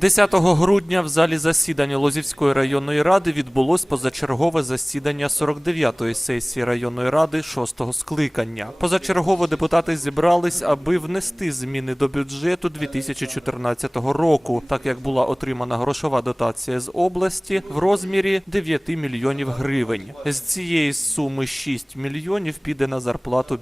10 грудня в залі засідання Лозівської районної ради відбулось позачергове засідання 49-ї сесії районної ради 6-го скликання. Позачергово депутати зібрались, аби внести зміни до бюджету 2014 року, так як була отримана грошова дотація з області в розмірі 9 мільйонів гривень. З цієї суми 6 мільйонів піде на зарплату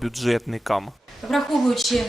бюджетникам. Враховуючи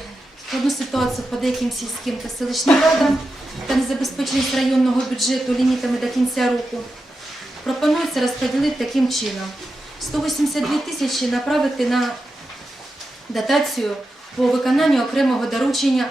складну ситуацію по деяким сільським та селищним радам та незабезпеченість районного бюджету лімітами до кінця року, пропонується розподілити таким чином. 182 тисячі направити на дотацію по виконанню окремого доручення,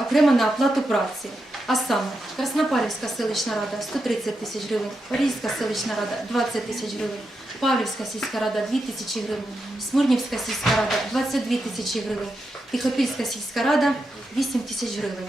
окремо на оплату праці. А саме Краснопарівська селищна рада 130 тисяч гривень, Паризька селищна рада 20 тисяч гривень, Павлівська сільська рада 2 тисячі гривень, Смирнівська сільська рада 22 тисячі гривень, Тихопільська сільська рада 8 тисяч гривень.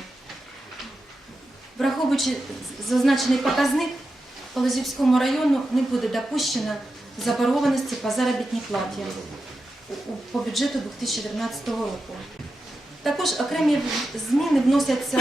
Враховуючи зазначений показник, по Лозівському району не буде допущено заборгованості по заробітній платі по бюджету 2013 року. Також окремі зміни вносяться.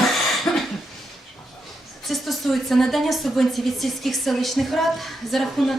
Це стосується надання субвенцій від сільських селищних рад за рахунок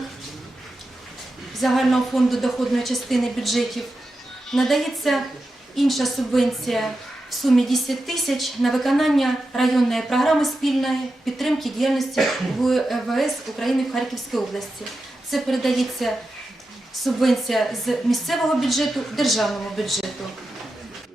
загального фонду доходної частини бюджетів. Надається інша субвенція в сумі 10 тисяч на виконання районної програми спільної підтримки діяльності ВВС України в Харківській області. Це передається субвенція з місцевого бюджету державному бюджету.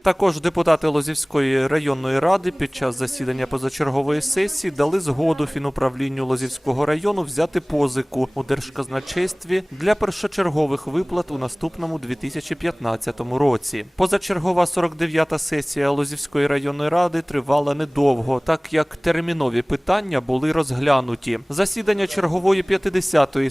Також депутати Лозівської районної ради під час засідання позачергової сесії дали згоду фінуправлінню Лозівського району взяти позику у держказначействі для першочергових виплат у наступному 2015 році. Позачергова 49-та сесія Лозівської районної ради тривала недовго, так як термінові питання були розглянуті. Засідання чергової 50-ї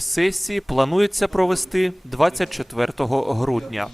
сесії планується провести 24 грудня.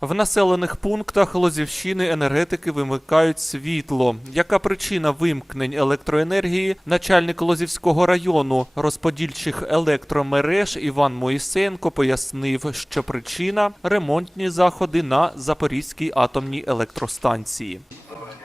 В населених пунктах Лозівщини енергетики вимикають світло. Яка причина вимкнень електроенергії? Начальник Лозівського району розподільчих електромереж Іван Моїсенко пояснив, що причина ремонтні заходи на Запорізькій атомній електростанції.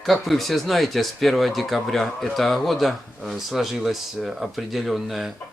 Как вы все знаете, с 1 декабря этого года э, сложилась э, определенная э,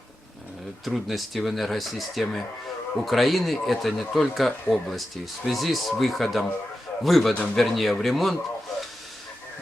трудности в энергосистеме Украины. Это не только области. В связи с выходом, выводом, вернее, в ремонт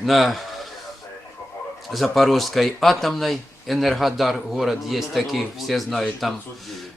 на Запорожской атомной Энергодар город есть такие, все знают, там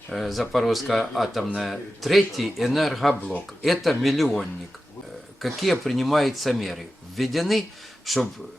э, Запорожская атомная. Третий энергоблок. Это миллионник. Э, Какие принимаются меры? Введены, чтобы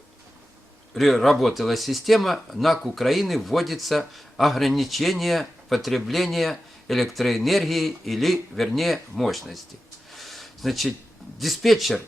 работала система, НАК Украины вводится ограничение потребления электроэнергии или, вернее, мощности. Значит, диспетчер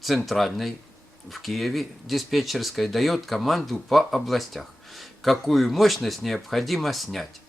центральной в Киеве, диспетчерской, дает команду по областях, какую мощность необходимо снять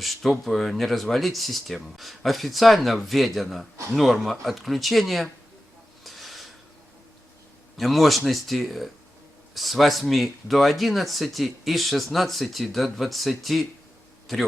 чтобы не развалить систему. Официально введена норма отключения мощности э, с 8 до 11 и с 16 до 23.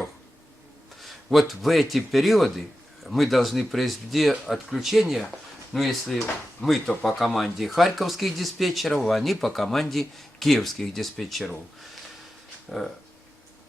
Вот в эти периоды мы должны произвести отключение, ну если мы, то по команде харьковских диспетчеров, а они по команде киевских диспетчеров. Э,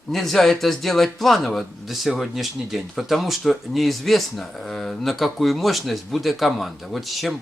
Нельзя это сделать планово до сегодняшний день, потому что неизвестно, э, на какую мощность будет команда. Вот с чем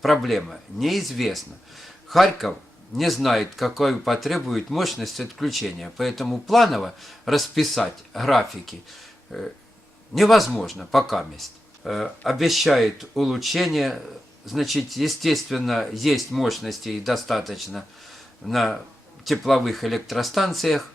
проблема. Неизвестно. Харьков не знает, какую потребует мощность отключения, поэтому планово расписать графики э, невозможно пока мест. Э, Обещает улучшение, значит, естественно, есть мощности и достаточно на тепловых электростанциях,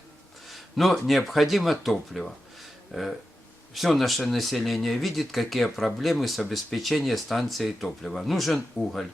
но необходимо топливо. Все наше население видит, какие проблемы с обеспечением станции топлива. Нужен уголь.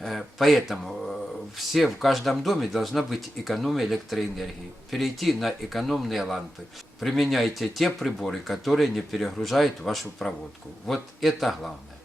Э, Поэтому э, все в каждом доме должна быть экономия электроэнергии. Перейти на экономные лампы. Применяйте те приборы, которые не перегружают вашу проводку. Вот это главное.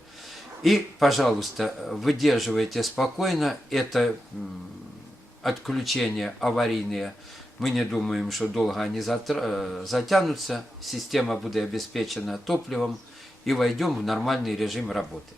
И, пожалуйста, выдерживайте спокойно это м, отключения аварийные. Мы не думаем, что долго они э, затянутся. Система будет обеспечена топливом и войдем в нормальный режим работы.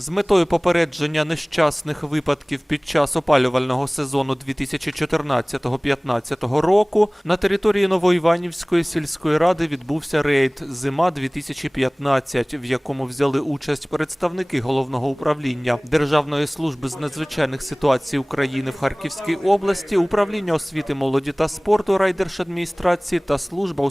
З метою попередження нещасних випадків під час опалювального сезону 2014-15 року на території Новоіванівської сільської ради відбувся рейд Зима 2015, в якому взяли участь представники головного управління Державної служби з надзвичайних ситуацій України в Харківській області, управління освіти, молоді та спорту райдержадміністрації та служба у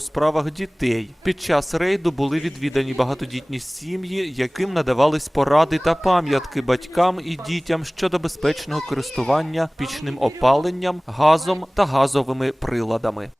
справах дітей. Під час рейду були відвідані багатодітні сім'ї, яким надавались поради та пам'ятки батькам і дітям щодо безпечного користування пічним опаленням, газом та газовими приладами.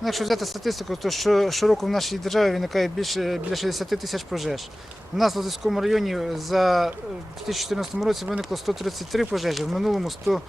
Ну, якщо взяти статистику, то щороку в нашій державі виникає більше біля 60 тисяч пожеж. У нас в Лозівському районі за е, 2014 році виникло 133 пожежі, в минулому 100,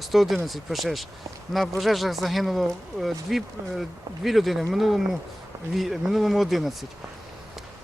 111 пожеж. На пожежах загинуло е, дві, е, дві людини, в минулому, в минулому 11.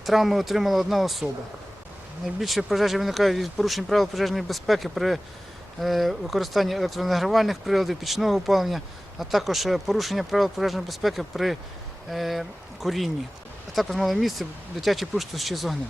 Травми отримала одна особа. Найбільше пожежі виникають від порушень правил пожежної безпеки при е, використанні електронагрівальних приладів, пічного опалення, а також е, порушення правил пожежної безпеки при е, курінні. А також мало місце дитячі пустощі з огнем.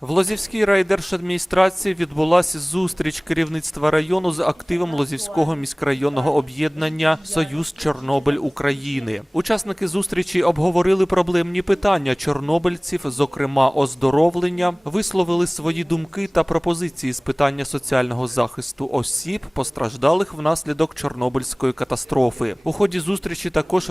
В Лозівській райдержадміністрації відбулася зустріч керівництва району з активом Лозівського міськрайонного об'єднання Союз Чорнобиль України. Учасники зустрічі обговорили проблемні питання чорнобильців, зокрема оздоровлення, висловили свої думки та пропозиції з питання соціального захисту осіб, постраждалих внаслідок Чорнобильської катастрофи. У ході зустрічі також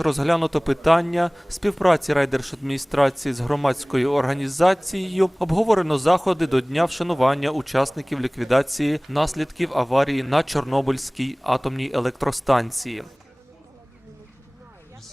розглянуто питання співпраці райдержадміністрації з громадською організацією, обговорено заходи до дня вшанування учасників ліквідації наслідків аварії на Чорнобильській атомній електростанції.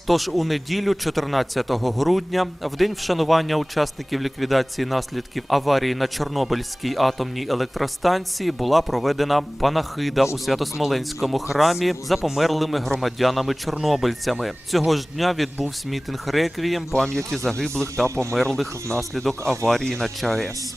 Тож у неділю, 14 грудня, в день вшанування учасників ліквідації наслідків аварії на Чорнобильській атомній електростанції була проведена панахида у Святосмоленському храмі за померлими громадянами-чорнобильцями. Цього ж дня відбувся мітинг реквієм пам'яті загиблих та померлих внаслідок аварії на ЧАЕС.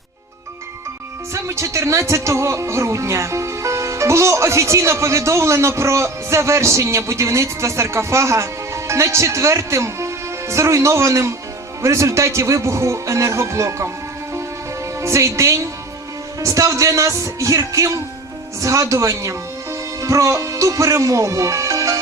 Саме 14 грудня було офіційно повідомлено про завершення будівництва саркофага над четвертим зруйнованим в результаті вибуху енергоблоком. Цей день став для нас гірким згадуванням про ту перемогу,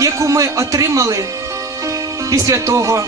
яку ми отримали після того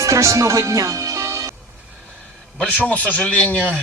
страшного дня. Большому сожалению,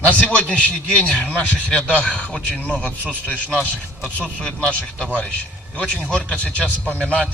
на сегодняшний день в наших рядах очень много отсутствует наших, отсутствует наших товарищей. И очень горько сейчас вспоминать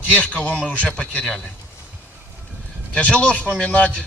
тех, кого мы уже потеряли. Тяжело вспоминать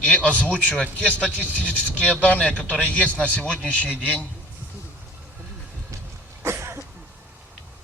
и озвучивать те статистические данные, которые есть на сегодняшний день.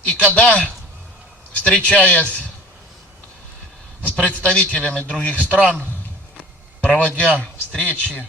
И когда, встречаясь с представителями других стран, проводя встречи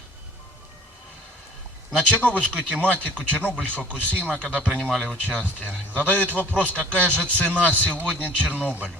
на чернобыльскую тематику, Чернобыль-Фукусима, когда принимали участие, задают вопрос, какая же цена сегодня Чернобылю.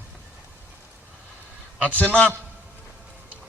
А цена,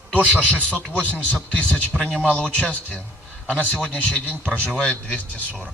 то, что 680 тысяч принимало участие, а на сегодняшний день проживает 240.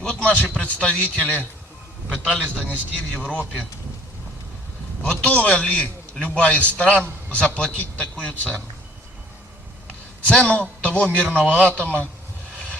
И вот наши представители пытались донести в Европе, Готова ли любая из стран заплатить такую цену? Цену того мирного атома,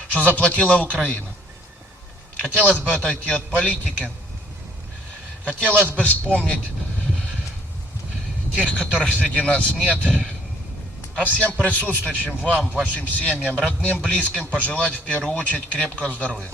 что заплатила Украина. Хотелось бы отойти от политики. Хотелось бы вспомнить тех, которых среди нас нет. А всем присутствующим, вам, вашим семьям, родным, близким пожелать в первую очередь крепкого здоровья.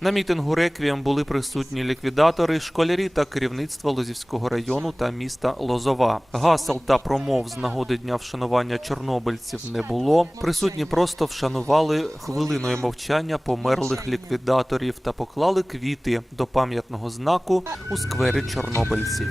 На мітингу реквієм були присутні ліквідатори, школярі та керівництво Лозівського району та міста Лозова. Гасел та промов з нагоди дня вшанування чорнобильців не було. Присутні просто вшанували хвилиною мовчання померлих ліквідаторів та поклали квіти до пам'ятного знаку у сквері чорнобильців.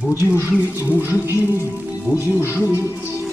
Будем жить, мужики, будем жить.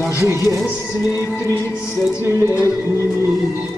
Даже если тридцатилетними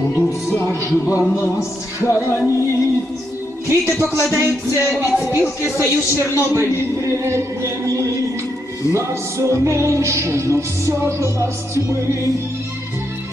Будут заживо нас хоронить Квіти покладаються від спілки Союз Чорнобиль. Нас все меньше, но все же нас тьмы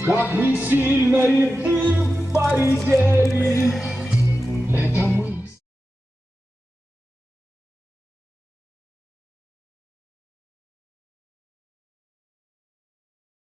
Как не сильно ряды поредели